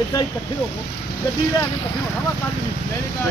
ਇਦਾਂ ਹੀ ਇਕੱਠੇ ਹੋਵੋ ਗੱਡੀ ਲੈ ਕੇ ਇਕੱਠੇ ਹੋਣਾ ਵਾ ਕੱਲ ਵੀ ਨਹੀਂ ਏਕਤਾ।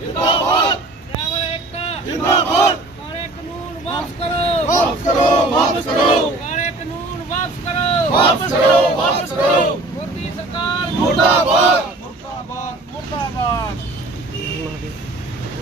ਜਿੰਦਾਬਾਦ। ਡਰਾਈਵਰ ਏਕਤਾ। ਜਿੰਦਾਬਾਦ। ਕਾਲੇ ਕਾਨੂੰਨ ਵਾਪਸ ਕਰੋ। ਵਾਪਸ ਕਰੋ ਵਾਪਸ ਕਰੋ। ਕਾਲੇ ਕਾਨੂੰਨ ਵਾਪਸ ਕਰੋ। ਵਾਪਸ ਕਰੋ ਵਾਪਸ ਕਰੋ। ਮੋਦੀ ਸਰਕਾਰ ਮੁਰਦਾਬਾਦ। ਮੁਰਦਾਬਾਦ। ਮੁਰਦਾਬਾਦ।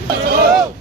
ਕਾਲੇ ਕਾਨੂੰਨ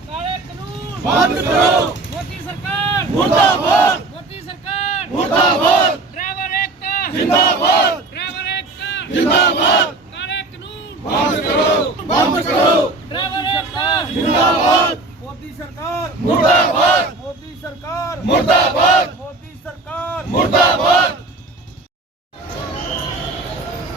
ਬੰਦ ਕਰੋ। ਮੋਦੀ ਸਰਕਾਰ। ਮੁਰਦਾਬਾਦ। ਮੋਦੀ ਸਰਕਾਰ। ਮੁਰਦਾਬਾਦ। ਡਰਾਈਵਰ ਏਕਤਾ ਜਿੰਦਾਬਾਦ। ਡਰਾਈਵਰ ਏਕਤਾ ਜਿੰਦਾਬਾਦ। ਕਾਲੇ ਕਾਨੂੰਨ। ਬੰਦ ਕਰੋ। ਬੰਦ ਕਰੋ। ਡਰਾਈਵਰ ਏਕਤਾ ਜਿੰਦਾਬਾਦ। ਮੋਦੀ ਸਰਕਾਰ। ਮੁਰਦਾਬਾਦ। ਮੋਦੀ ਸਰਕਾਰ। ਮੁਰਦਾਬਾਦ। ਮੋਦੀ ਸਰਕਾਰ। ਮੁਰਦਾਬਾਦ।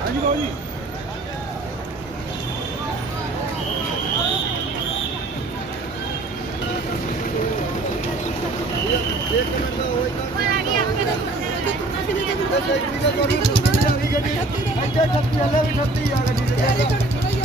ਹਾਂਜੀ ਬਾਬੂ ਜੀ।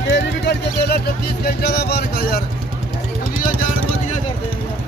ਤੇਰੀ ਵੀ ਕਰਕੇ ਦੇ ਲੈ 36 ਸਕਿੰਟਾਂ ਦਾ ਫ਼ਰਕ ਆ ਯਾਰ ਤੁਸੀਂ ਤਾਂ ਜਾਣ ਵਧੀਆ ਕਰਦੇ ਆ ਯਾਰ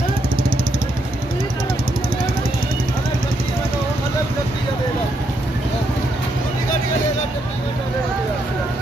ਮਤਲਬ 36 ਆ ਦੇ ਲੈ ਤੁਸੀਂ ਕੱਢ ਕੇ ਦੇ ਲੈ 36 ਮਿੰਟਾਂ ਦੇ ਯਾਰ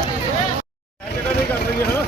ਨਹੀਂ ਕਰ ਰਹੀ ਹੈ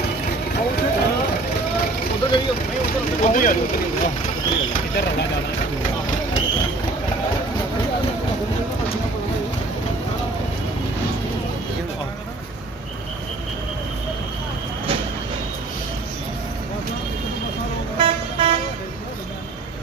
ਉਧਰ ਜਾਈਏ ਨਹੀਂ ਉਧਰ ਉਧਰ ਹੀ ਆ ਜਾਓ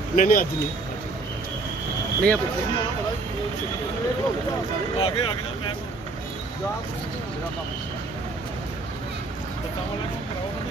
ਨਹੀਂ ਨਹੀਂ ਅੱਜ ਨਹੀਂ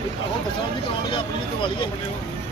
ਹੁਣ ਬੱਸਾਂ ਦੀ ਕਰਾਉਣਗੇ ਆਪਣੀ ਦੀ ਕਰਵਾ ਲਈਏ।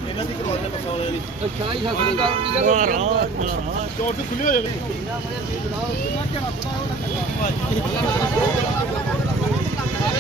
ਇਹਨਾਂ ਦੀ ਕਰਵਾ ਲੈਣੇ ਬੱਸਾਂ ਵਾਲਿਆਂ ਦੀ। ਅੱਛਾ ਹੀ ਹਸਨੀ ਦਾ ਕੀ ਗੱਲ। ਚੋਟ ਖੁੱਲੀ ਹੋ ਜਾਵੇ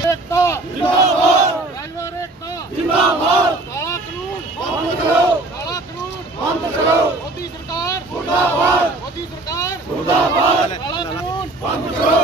ਏਕਤਾ ਜਿੰਦਾਬਾਦ ਏਕਤਾ ਜਿੰਦਾਬਾਦ। ਕਾਲਾ ਕਾਨੂੰਨ। ਬੰਦ ਕਰੋ। ਕਾਲਾ ਕਾਨੂੰਨ। ਬੰਦ ਕਰੋ। ਮੋਦੀ ਸਰਕਾਰ। ਮੁਰਦਾਬਾਦ ਮੋਦੀ ਸਰਕਾਰ। ਮੁਰਦਾਬਾਦ ਕਾਲਾ ਕਾਨੂੰਨ। ਬੰਦ ਕਰੋ।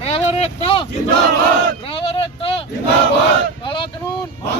ਡਰਾਈਵਰ ਏਕਤਾ। ਜਿੰਦਾਬਾਦ। ਡਰਾਈਵਰ ਏਕਤਾ। ਜਿੰਦਾਬਾਦ।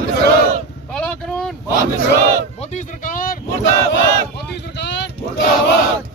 ਬੰਦ ਕਰੋ। ਕਾਲਾ ਕਾਨੂੰਨ। ਬੰਦ ਕਰੋ। ਮੋਦੀ ਸਰਕਾਰ। ਮੁਰਦਾਬਾਦ। ਮੋਦੀ ਸਰਕਾਰ। ਮੁਰਦਾਬਾਦ।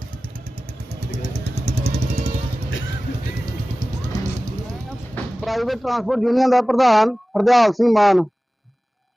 ਪ੍ਰਾਈਵੇਟ ਟਰਾਂਸਪੋਰਟ ਯੂਨੀਅਨ ਦਾ ਪ੍ਰਧਾਨ ਹਰਦਿਆਲ ਸਿੰਘ ਮਾਨ।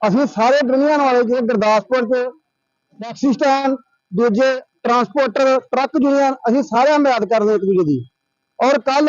ਅਸੀਂ ਸਾਰੇ ਦੁਨੀਆਂ ਵਾਲੇ ਜਿਹੜੇ ਗੁਰਦਾਸਪੁਰ ਚ ਟੈਕਸੀ ਸਟੈਂਡ ਦੂਜੇ ਟਰਾਂਸਪੋਰਟਰ ਟਰੱਕ ਯੂਨੀਅਨ ਅਸੀਂ ਸਾਰੇ ਹਮਾਇਤ ਕਰਦੇ ਇੱਕ ਦੂਜੇ ਦੀ। ਔਰ ਕੱਲ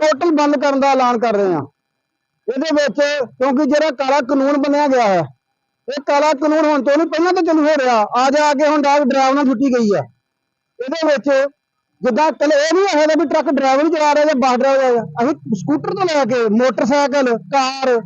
ਟੋਟਲ ਬੰਦ ਕਰਨ ਦਾ ਐਲਾਨ ਕਰ ਰਹੇ ਹਾਂ। ਇਹਦੇ ਵਿੱਚ ਕਿਉਂਕਿ ਜਿਹੜਾ ਕਾਲਾ ਕਾਨੂੰਨ ਬਣਿਆ ਗਿਆ ਹੈ, ਇਹ ਕਾਲਾ ਕਾਨੂੰਨ ਹੁਣ ਤੋਂ ਨਹੀਂ ਪਹਿਲਾਂ ਤਾਂ ਚਾਲੂ ਹੋ ਰਿਹਾ, ਆ ਜਾ ਕੇ ਹੁਣ ਡਾਕ ਡਰਾਈਵਰ ਨਾਲ ਛੁੱਟੀ ਗਈ ਹੈ। ਇਹਦੇ ਵਿੱਚ ਜਿੱਦਾਂ ਕੱਲ ਇਹ ਨਹੀਂ ਹੈਗਾ ਵੀ ਟਰੱਕ ਡਰਾਈਵਰ ਹੀ ਚਲਾ ਰਿਹਾ ਜਾਂ ਬੱਸ ਡਰਾਈਵਰ ਅਸੀਂ ਸਕੂਟਰ ਤੋਂ ਲੈ ਕੇ ਮੋਟਰਸਾਈਕਲ, ਕਾਰ,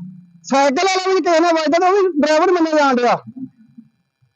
ਸਾਈਕਲ ਵਾਲਾ ਵੀ ਕਿਸੇ ਨਾਲ ਵੱਜਦਾ ਤਾਂ ਉਹ ਵੀ ਡਰਾਈਵਰ ਮੰਨਿਆ ਜਾਣ ਡਿਆ।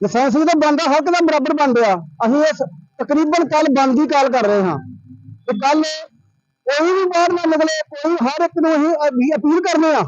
ਲਾਇਸੈਂਸ ਵੀ ਤਾਂ ਬੰਦਾ ਹੱਕ ਦਾ ਬਰਾਬਰ ਬਣ ਰਿਹਾ। ਅਸੀਂ ਇਸ ਤਕਰੀਬਨ ਕੱਲ ਬੰਦ ਦੀ ਕਾਲ ਕਰ ਰਹੇ ਹਾਂ। ਤੇ ਕੱਲ ਕੋਈ ਵੀ ਬਾਹਰ ਨਾ ਨਿਕਲੇ, ਕੋਈ ਹਰ ਇੱਕ ਨੂੰ ਅਸੀਂ ਅਪੀਲ ਕਰਨੇ ਆ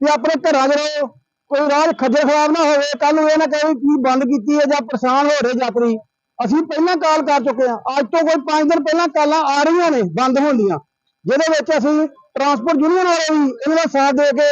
ਕਿ ਆਪਣੇ ਘਰਾਂ 'ਚ ਰਹੋ ਕੋਈ ਰਾਹ ਖੱਜਲ ਖਰਾਬ ਨਾ ਹੋਵੇ। ਕੱਲ ਨੂੰ ਇਹ ਨਾ ਕਹੇ ਕੀ ਬੰਦ ਕੀਤੀ ਹੈ ਜਾਂ ਪਰੇਸ਼ਾਨ ਹੋ ਰਹੇ ਯਾਤਰੀ। ਅਸੀਂ ਪਹਿਲਾਂ ਕਾਲ ਕਰ ਚੁੱਕੇ ਹਾਂ। ਅੱਜ ਤੋਂ ਕੋਈ 5 ਦਿਨ ਪਹਿਲਾਂ ਕਾਲਾਂ ਆ ਰਹੀਆਂ ਨੇ, ਬੰਦ ਹੋਣ ਦੀਆਂ ਜਿਹਦੇ ਵਿੱਚ ਅਸੀਂ ਟਰਾਂਸਪੋਰਟ ਯੂਨੀਅਨ ਵਾਲੇ ਵੀ ਇਹਨਾਂ ਦਾ ਸਾਥ ਦੇ ਕੇ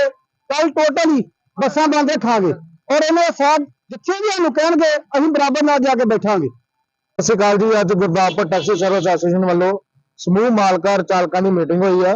ਕੱਲ ਟੋਟਲੀ ਬੱਸਾਂ ਬੰਦ ਰੱਖਾਂਗੇ। ਔਰ ਇਹਨਾਂ ਦਾ ਸਾਥ ਜਿੱਥੇ ਵੀ ਸਾਨੂੰ ਕਹਿਣਗੇ, ਅਸੀਂ ਬਰਾਬਰ ਨਾਲ ਜਾ ਕੇ ਬੈਠਾਂਗੇ। ਸਤਿ ਸ਼੍ਰੀ ਅਕਾਲ ਜੀ। ਅੱਜ ਗੁਰਦਾਸਪੁਰ ਟੈਕਸੀ ਸਰਵਿਸ ਐਸੋਸੀਏਸ਼ਨ ਵੱਲੋਂ ਸਮੂਹ ਮਾਲਕਾਂ ਚਾਲਕਾਂ ਦੀ ਮੀਟਿੰਗ ਹੋਈ ਹੈ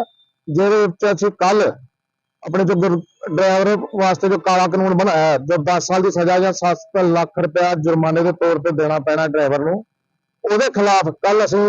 ਜਿਹਦੇ ਵਿੱਚ ਅਸੀਂ ਕੱਲ ਆਪਣੇ ਜੋ ਡਰਾਈਵਰ ਵਾਸਤੇ ਜੋ ਕਾਲਾ ਕਾਨੂੰਨ ਬਣਾਇਆ ਹੈ, ਜੋ 10 ਸਾਲ ਦੀ ਸਜ਼ਾ ਜਾਂ 7 ਲੱਖ ਰੁਪਇਆ ਜੁਰਮਾਨੇ ਦੇ ਤੌਰ ਤੇ ਦੇਣਾ ਪੈਣਾ ਡਰਾਈਵਰ ਨੂੰ ਉਹਦੇ ਖਿਲਾਫ ਕੱਲ ਅਸੀਂ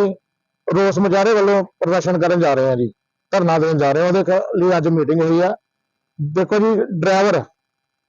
ਰੋਸ ਮੁਜ਼ਾਹਰੇ ਵੱਲੋਂ ਪ੍ਰਦਰਸ਼ਨ ਕਰਨ ਜਾ ਰਹੇ ਹਾਂ ਜੀ ਧਰਨਾ ਦੇਣ ਜਾ ਰਹੇ ਹਾਂ ਉਹਦੇ ਲਈ ਅੱਜ ਮੀਟਿੰਗ ਹੋਈ ਹੈ ਦੇਖੋ ਜੀ ਡਰਾਈਵਰ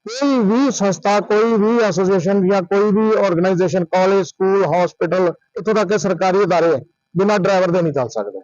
ਕੋਈ ਵੀ ਸੰਸਥਾ ਕੋਈ ਵੀ ਐਸੋਸੀਏਸ਼ਨ ਜਾਂ ਕੋਈ ਵੀ ਆਰਗੇਨਾਈਜੇਸ਼ਨ ਕਾਲਜ ਸਕੂਲ ਹਸਪੀਟਲ ਇੱਥੋਂ ਤੱਕ ਸਰਕਾਰੀ ਅਦਾਰੇ ਬਿਨਾਂ ਡਰਾਈਵਰ ਦੇ ਨਹੀਂ ਚੱਲ ਸਕਦੇ।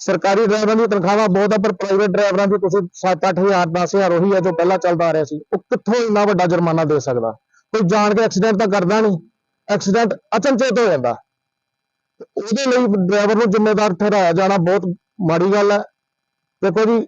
ਸਰਕਾਰੀ ਡਰਾਈਵਰਾਂ ਦੀ ਤਨਖਾਹਾਂ ਬਹੁਤ ਆ, ਪਰ ਪ੍ਰਾਈਵੇਟ ਡਰਾਈਵਰਾਂ ਦੀ ਤੁਸੀਂ 7-8000 10000 ਉਹੀ ਹੈ ਜੋ ਪਹਿਲਾਂ ਚੱਲਦਾ ਆ ਰਿਹਾ ਸੀ। ਉਹ ਕਿੱਥੋਂ ਇੰਨਾ ਵੱਡਾ ਜੁਰਮਾਨਾ ਦੇ ਸਕਦਾ? ਕੋਈ ਜਾਣ ਕੇ ਐਕਸੀਡੈਂਟ ਤਾਂ ਕਰਦਾ ਨਹੀਂ। ਐਕਸੀਡੈਂਟ ਅਚਨਚੇਤ ਹੋ ਜਾਂਦਾ। ਉਹਦੇ ਲਈ ਡਰਾਈਵਰ ਨੂੰ ਜ਼ਿੰਮੇਵਾਰ ਠਹਿਰਾਇਆ ਜਾਣਾ ਬਹੁਤ ਮਾੜੀ ਗੱਲ ਹੈ ਦੇਖੋ ਜੀ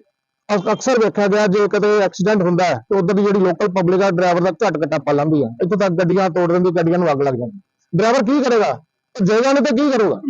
ਅਕਸਰ ਵੇਖਿਆ ਗਿਆ, ਜੇ ਕਦੇ ਐਕਸੀਡੈਂਟ ਹੁੰਦਾ ਹੈ, ਤੇ ਉਧਰ ਦੀ ਜਿਹੜੀ ਲੋਕਲ ਪਬਲਿਕ ਆ ਡਰਾਈਵਰ ਦਾ ਝਟ ਕੱਟਾ ਪਾ ਲੈਂਦੀ ਆ ਇੱਥੋਂ ਤੱਕ ਗੱਡੀਆਂ ਤੋੜ ਦਿੰਦੀ, ਗੱਡੀਆਂ ਨੂੰ ਅੱਗ ਲੱਗ ਜਾਂਦੀ। ਡਰਾਈਵਰ ਕੀ ਕਰੇਗਾ? ਜਗ੍ਹਾ ਨੂੰ ਤਾਂ ਕੀ ਕਰੂਗਾ?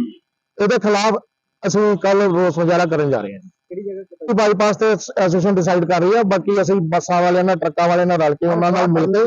ਇਹਦੇ ਖਿਲਾਫ ਅਸੀਂ ਕੱਲ ਰੋਸ ਮੁਜ਼ਾਹਰਾ ਕਰਨ ਜਾ ਰਹੇ ਹਾਂ। ਕਿਹੜੀ ਜਗ੍ਹਾ ਤੇ ਬਾਈਪਾਸ ਤੇ ਐਸੋਸੀਏਸ਼ਨ ਡਿਸਾਈਡ ਕਰ ਰਹੀ ਹੈ ਬਾਕੀ ਅਸੀਂ ਬੱਸਾਂ ਵਾਲਿਆਂ ਨਾਲ ਟਰੱਕਾਂ ਵਾਲਿਆਂ ਨਾਲ ਰਲ ਕੇ ਉਹਨਾਂ ਨਾਲ ਮਿਲ ਕੇ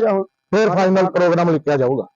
ਫਿਰ ਫਾਈਨਲ ਪ੍ਰੋਗਰਾਮ ਲਿਖਿਆ ਜਾਊਗਾ।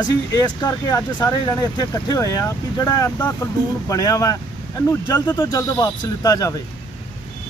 ਅਸੀਂ ਇਸ ਕਰਕੇ ਅੱਜ ਸਾਰੇ ਜਣੇ ਇੱਥੇ ਇਕੱਠੇ ਹੋਏ ਆ ਕਿ ਜਿਹੜਾ ਅੰਦਾ ਕਾਨੂੰਨ ਬਣਿਆ ਵਾ ਇਹਨੂੰ ਜਲਦ ਤੋਂ ਜਲਦ ਵਾਪਸ ਲਿੱਤਾ ਜਾਵੇ।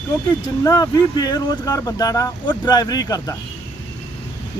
ਕਿਉਂਕਿ ਜਿੰਨਾ ਵੀ ਬੇਰੋਜ਼ਗਾਰ ਬੰਦਾ ਨਾ ਉਹ ਡਰਾਈਵਰੀ ਕਰਦਾ।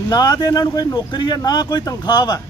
ਨਾ ਤੇ ਇਹਨਾਂ ਨੂੰ ਕੋਈ ਨੌਕਰੀ ਹੈ ਨਾ ਕੋਈ ਤਨਖਾਹ ਵਾ।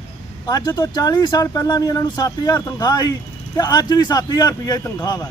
ਅੱਜ ਤੋਂ 40 ਸਾਲ ਪਹਿਲਾਂ ਵੀ ਇਹਨਾਂ ਨੂੰ 7000 ਤਨਖਾਹ ਸੀ ਤੇ ਅੱਜ ਵੀ 7000 ਰੁਪਈਆ ਹੀ ਤਨਖਾਹ ਵਾ।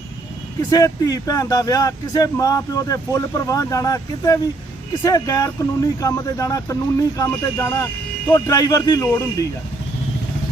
ਕਿਸੇ ਧੀ ਭੈਣ ਦਾ ਵਿਆਹ, ਕਿਸੇ ਮਾਂ ਪਿਓ ਦੇ ਫੁੱਲ ਪ੍ਰਵਾਹ ਜਾਣਾ, ਕਿਤੇ ਵੀ ਕਿਸੇ ਗੈਰ ਕਾਨੂੰਨੀ ਕੰਮ ਤੇ ਜਾਣਾ, ਕਾਨੂੰਨੀ ਕੰਮ ਤੇ ਜਾਣਾ, ਤੋਂ ਡਰਾਈਵਰ ਦੀ ਲੋੜ ਹੁੰਦੀ ਆ।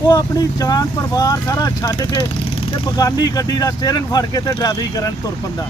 ਉਹ ਆਪਣੀ ਜਾਨ, ਪਰਿਵਾਰ ਸਾਰਾ ਛੱਡ ਕੇ ਤੇ ਬਗਾਨੀ ਗੱਡੀ ਦਾ ਸਟੀਅਰਿੰਗ ਫੜ ਕੇ ਤੇ ਡਰਾਈਵਰੀ ਕਰਨ ਤੁਰ ਪੰਦਾ।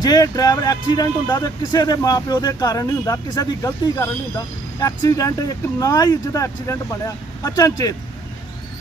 ਜੇ ਡਰਾਈਵਰ ਐਕਸੀਡੈਂਟ ਹੁੰਦਾ ਤੇ ਕਿਸੇ ਦੇ ਮਾਪਿਓ ਦੇ ਕਾਰਨ ਨਹੀਂ ਹੁੰਦਾ, ਕਿਸੇ ਦੀ ਗਲਤੀ ਕਾਰਨ ਨਹੀਂ ਹੁੰਦਾ, ਐਕਸੀਡੈਂਟ ਇੱਕ ਨਾ ਹੀ ਜਿਹਦਾ ਐਕਸੀਡੈਂਟ ਬਣਿਆ, ਅਚਨਚੇਤ।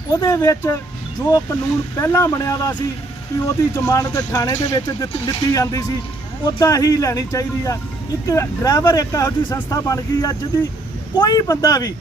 ਉਹਦੇ ਵਿੱਚ ਜੋ ਕਾਨੂੰਨ ਪਹਿਲਾਂ ਬਣਿਆ ਦਾ ਸੀ ਕਿ ਉਹਦੀ ਜ਼ਮਾਨਤ ਥਾਣੇ ਦੇ ਵਿੱਚ ਦਿੱਤੀ- ਜਾਂਦੀ ਸੀ ਉਦਾਂ ਹੀ ਲੈਣੀ ਚਾਹੀਦੀ ਆ। ਇੱਕ ਡਰਾਈਵਰ ਇੱਕ ਇਹੋ ਜਿਹੀ ਸੰਸਥਾ ਬਣ ਗਈ ਆ ਜਿਹਦੀ ਕੋਈ ਬੰਦਾ ਵੀ,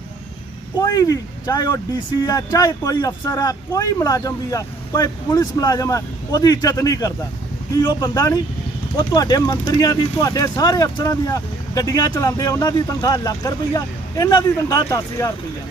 ਕੋਈ ਵੀ, ਚਾਹੇ ਉਹ ਡੀਸੀ ਆ, ਚਾਹੇ ਕੋਈ ਅਫਸਰ ਆ, ਕੋਈ ਮੁਲਾਜ਼ਮ ਵੀ ਆ, ਕੋਈ ਪੁਲਿਸ ਮੁਲਾਜ਼ਮ ਆ, ਉਹਦੀ ਇੱਜ਼ਤ ਨਹੀਂ ਕਰਦਾ ਕਿ ਉਹ ਬੰਦਾ ਨਹੀਂ ਉਹ ਤੁਹਾਡੇ ਮੰਤਰੀਆਂ ਦੀ, ਤੁਹਾਡੇ ਸਾਰੇ ਅਫਸਰਾਂ ਦੀਆਂ ਗੱਡੀਆਂ ਚਲਾਉਂਦੇ, ਉਹਨਾਂ ਦੀ ਤਨਖਾਹ ਲੱਖ ਰੁਪਈਆ, ਇਹਨਾਂ ਦੀ ਤਨਖਾਹ 10000 ਰੁਪਈਆ।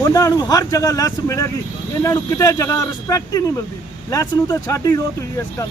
ਉਹਨਾਂ ਨੂੰ ਹਰ ਜਗ੍ਹਾ ਲੈਸ ਮਿਲੇਗੀ, ਇਹਨਾਂ ਨੂੰ ਕਿਤੇ ਜਗ੍ਹਾ ਰਿਸਪੈਕਟ ਹੀ ਨਹੀਂ ਮਿਲਦੀ। ਲੈਸ ਨੂੰ ਤਾਂ ਛੱਡ ਹੀ ਦਿਓ ਤੁਸੀਂ ਇਸ ਗੱਲ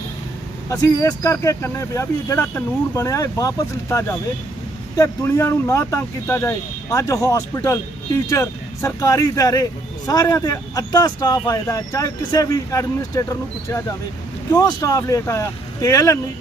ਅਸੀਂ ਇਸ ਕਰਕੇ ਕੰਨੇ ਪਿਆ ਵੀ ਇਹ ਜਿਹੜਾ ਕਾਨੂੰਨ ਬਣਿਆ, ਇਹ ਵਾਪਸ ਲਿੱਤਾ ਜਾਵੇ ਤੇ ਦੁਨੀਆ ਨੂੰ ਨਾ ਤੰਗ ਕੀਤਾ ਜਾਏ। ਅੱਜ ਹਸਪੀਟਲ ਟੀਚਰ ਸਰਕਾਰੀ ਦਾਇਰੇ, ਸਾਰਿਆਂ ਤੇ ਅੱਧਾ ਸਟਾਫ ਆਇਦਾ ਹੈ। ਚਾਹੇ ਕਿਸੇ ਵੀ ਐਡਮਿਨਿਸਟ੍ਰੇਟਰ ਨੂੰ ਪੁੱਛਿਆ ਜਾਵੇ, ਕਿਉਂ ਸਟਾਫ ਲੇਟ ਆਇਆ? ਤੇਲ ਨਹੀਂ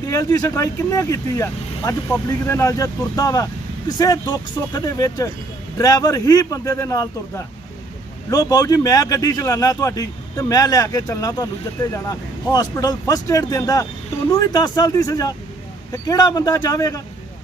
ਤੇਲ ਦੀ ਸਟਾਈ ਕਿੰਨੇ ਕੀਤੀ ਆ? ਅੱਜ ਪਬਲਿਕ ਦੇ ਨਾਲ ਜੇ ਤੁਰਦਾ ਵਾ, ਕਿਸੇ ਦੁੱਖ ਸੁੱਖ ਦੇ ਵਿੱਚ ਡਰਾਈਵਰ ਹੀ ਬੰਦੇ ਦੇ ਨਾਲ ਤੁਰਦਾ। ਲੋ ਬਾਊ ਜੀ, ਮੈਂ ਗੱਡੀ ਚਲਾਣਾ ਤੁਹਾਡੀ ਤੇ ਮੈਂ ਲੈ ਕੇ ਚੱਲਣਾ ਤੁਹਾਨੂੰ ਜਿੱਥੇ ਜਾਣਾ। ਹਸਪੀਟਲ ਫਸਟ ਏਡ ਦਿੰਦਾ, ਤੁਹਾਨੂੰ ਵੀ 10 ਸਾਲ ਦੀ ਸਜ਼ਾ। ਤੇ ਕਿਹੜਾ ਬੰਦਾ ਜਾਵੇਗਾ?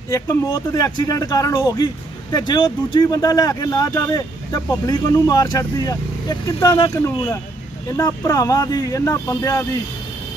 ਇੱਕ ਮੌਤ ਦੇ ਐਕਸੀਡੈਂਟ ਕਾਰਨ ਹੋ ਗਈ ਤੇ ਜੇ ਉਹ ਦੂਜੀ ਬੰਦਾ ਲੈ ਕੇ ਨਾ ਜਾਵੇ ਤੇ ਪਬਲਿਕ ਉਹਨੂੰ ਮਾਰ ਛੱਡਦੀ ਆ। ਇਹ ਕਿੱਦਾਂ ਦਾ ਕਾਨੂੰਨ ਆ? ਇਹਨਾਂ ਭਰਾਵਾਂ ਦੀ, ਇਹਨਾਂ ਬੰਦਿਆਂ ਦੀ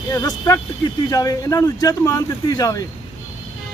ਰਿਸਪੈਕਟ ਕੀਤੀ ਜਾਵੇ ਇਹਨਾਂ ਨੂੰ ਇੱਜ਼ਤ ਮਾਨ ਦਿੱਤੀ ਜਾਵੇ।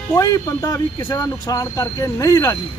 ਕੋਈ ਬੰਦਾ ਵੀ ਕਿਸੇ ਦਾ ਨੁਕਸਾਨ ਕਰਕੇ ਨਹੀਂ ਰਾਜੀ।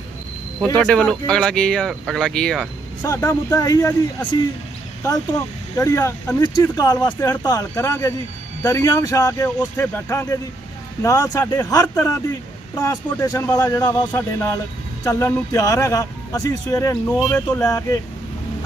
ਹੁਣ ਤੁਹਾਡੇ ਵੱਲੋਂ ਅਗਲਾ ਕੀ ਆ ਅਗਲਾ ਕੀ ਆ? ਸਾਡਾ ਮੁੱਦਾ ਇਹੀ ਹੈ ਜੀ ਅਸੀਂ ਕੱਲ ਤੋਂ ਜਿਹੜੀ ਆ ਅਨਿਸ਼ਚਿਤ ਕਾਲ ਵਾਸਤੇ ਹੜਤਾਲ ਕਰਾਂਗੇ ਜੀ ਦਰੀਆਂ ਵਿਛਾ ਕੇ ਉੱਥੇ ਬੈਠਾਂਗੇ ਜੀ। ਨਾਲ ਸਾਡੇ ਹਰ ਤਰ੍ਹਾਂ ਦੀ ਟਰਾਂਸਪੋਰਟੇਸ਼ਨ ਵਾਲਾ ਜਿਹੜਾ ਵਾ ਉਹ ਸਾਡੇ ਨਾਲ ਚੱਲਣ ਨੂੰ ਤਿਆਰ ਹੈਗਾ। ਅਸੀਂ ਸਵੇਰੇ 9 ਵਜੇ ਤੋਂ ਲੈ ਕੇ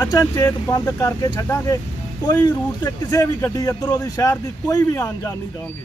ਅਚਨਚੇਤ ਬੰਦ ਕਰਕੇ ਛੱਡਾਂਗੇ। ਕੋਈ ਰੂਟ ਤੇ ਕਿਸੇ ਵੀ ਗੱਡੀ ਇੱਧਰੋਂ ਦੀ ਸ਼ਹਿਰ ਦੀ ਕੋਈ ਵੀ ਆਉਣ ਜਾਣ ਨਹੀਂ ਦੇਵਾਂਗੇ।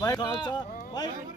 ਵਾਹਿਗੁਰੂ ਖਾਲਸਾ, ਵਾਹਿਗੁਰੂ